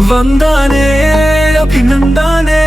ಬಂದಾನೆ ಅಭಿನಂದನೆ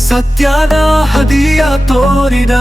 ಸತ್ಯದ ಹದಿಯ ತೋರಿದ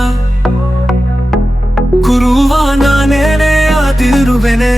ಗುರುವ ನಾನೇನೆ ಆದಿರುವೆನೆ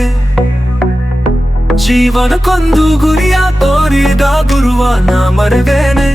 ಜೀವನಕ್ಕೊಂದು ಗುರಿಯ ತೋರಿದ ಗುರುವ ನಾ ಮರೆವೇನೆ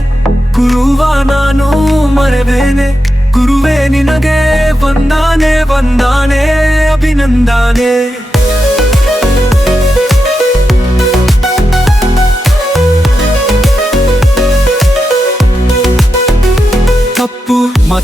ಗುರುವ ನಾನು ಮರೆವೇನೆ ಗುರುವೇ ನಿನಗೆ ವಂದಾನೆ ವಂದಾನೆ ಅಭಿನಂದನೆ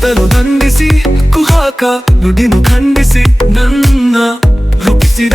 ಮೊದಲು ದಂಡಿಸಿ, ಕುಹಾಕ ನುಡಿನು ಖಂಡಿಸಿ, ನನ್ನ ರೂಪಿಸಿದ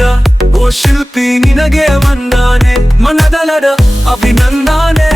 ಓ ಶಿಲ್ಪಿ, ನಿನಗೆ ವಂದಾನೆ, ಮನದಲದ ಅಭಿನಂದಾನೆ.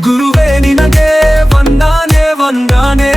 ಗುರುವೇ, ನಿನಗೆ ವಂದಾನೆ ವಂದಾನೆ,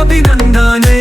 ಅಭಿನಂದಾನೆ.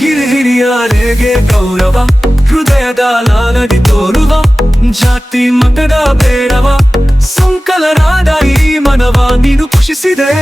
ಹಿರಿಯರಿಗೆ ಗೌರವ, ಹೃದಯದ ಲಾಲಡಿ ತೋರುವ, ಜಾತಿ ಮತದ ಬೇಡವ, ಸಂಕಲನಾದ ಈ ಮನವ ನೀನು ಖುಷಿಸಿದೆ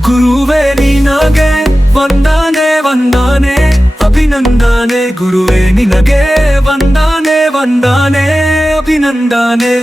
ಗುರುವೇ ನಿನಗೆ ವಂದಾನೆ ವಂದಾನೆ. ಅಭಿನಂದನೆ ಗುರುವೇ ನಿನಗೆ ವಂದಾನೆ ವಂದಾನೆ, ಅಭಿನಂದನೆ.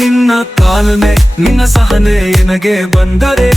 ನಿನ್ನ ಕಾಲನೆ ನಿನ್ನ ಸಹನೆ ಎನಗೆ ಬಂದರೆ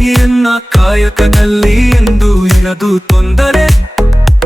ಎನ್ನ ಕಾಯಕದಲ್ಲಿ ಎಂದು ಇರದು ತೊಂದರೆ.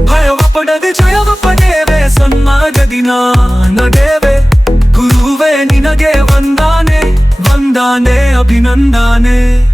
ಭಯವ ಪಡದೆ ಜಯವ ಪಡೆವೆ ಸನ್ಮಾರ್ಗದಿ ನಾ ನಡೆವೆ ಗುರುವೇ, ನಿನಗೆ ವಂದಾನೆ ವಂದಾನೆ, ಅಭಿನಂದಾನೆ.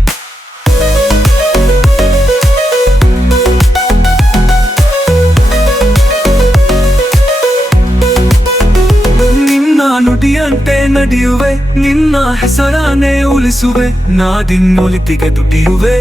ನುಡಿಯಂತೆ ನಡೆಯುವೆ, ನಿನ್ನ ಹೆಸರಾನೆ ಉಳಿಸುವೆ. ನಾದಿನ್ನೊಲಿತಿಗೆ ದುಡಿಯುವೆ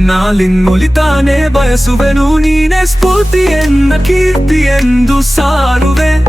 ನಾಲಿನ್ನೊಲಿತಾನೆ ಬಯಸುವೆನು ನೀನೆ ಸ್ಫೂರ್ತಿ ಎನ್ನ ಕೀರ್ತಿ ಎಂದು ಸಾರುವೆ.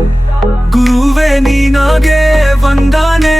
ಗುರುವೇ, ನಿನಗೆ ವಂದಾನೆ.